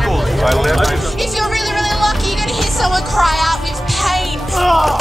I. If you're really, really lucky, you're gonna hear someone cry out with pain. Oh,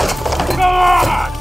God!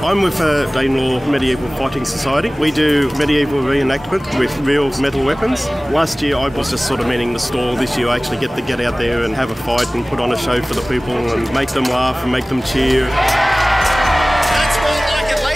I'm with uh, Danelaw Medieval Fighting Society. We do medieval reenactment with real metal weapons. Last year I was just sort of meaning the stall. This year I actually get to get out there and have a fight and put on a show for the people and make them laugh and make them cheer.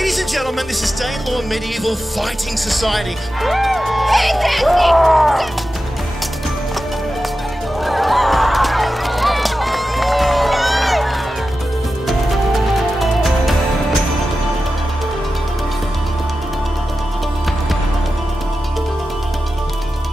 Ladies and gentlemen, this is Danelaw Medieval Fighting Society.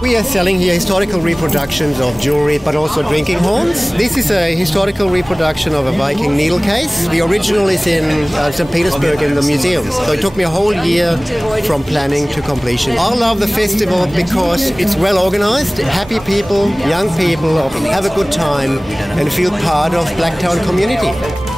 We are selling here historical reproductions of jewelry, but also drinking horns. This is a historical reproduction of a Viking needle case. The original is in uh, St. Petersburg in the museum. So it took me a whole year from planning to completion. I love the festival because it's well organized. Happy people, young people have a good time and feel part of Blacktown community.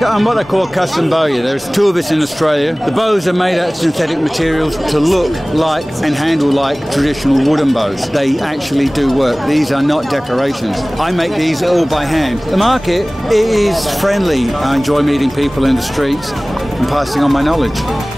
I'm what I call custom bowyer. There's two of us in Australia. The bows are made out of synthetic materials to look like and handle like traditional wooden bows. They actually do work. These are not decorations. I make these all by hand. The market is friendly. I enjoy meeting people in the streets and passing on my knowledge.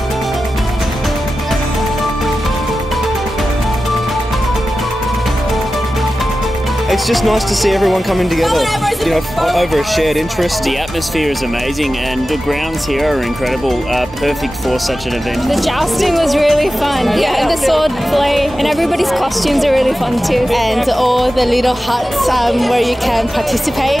It's just nice to see everyone coming together, you know, over a shared interest. The atmosphere is amazing, and the grounds here are incredible, uh, perfect for such an event. The jousting was really fun. Yeah, and the sword play, and everybody's costumes are really fun too. And all the little huts um, where you can participate.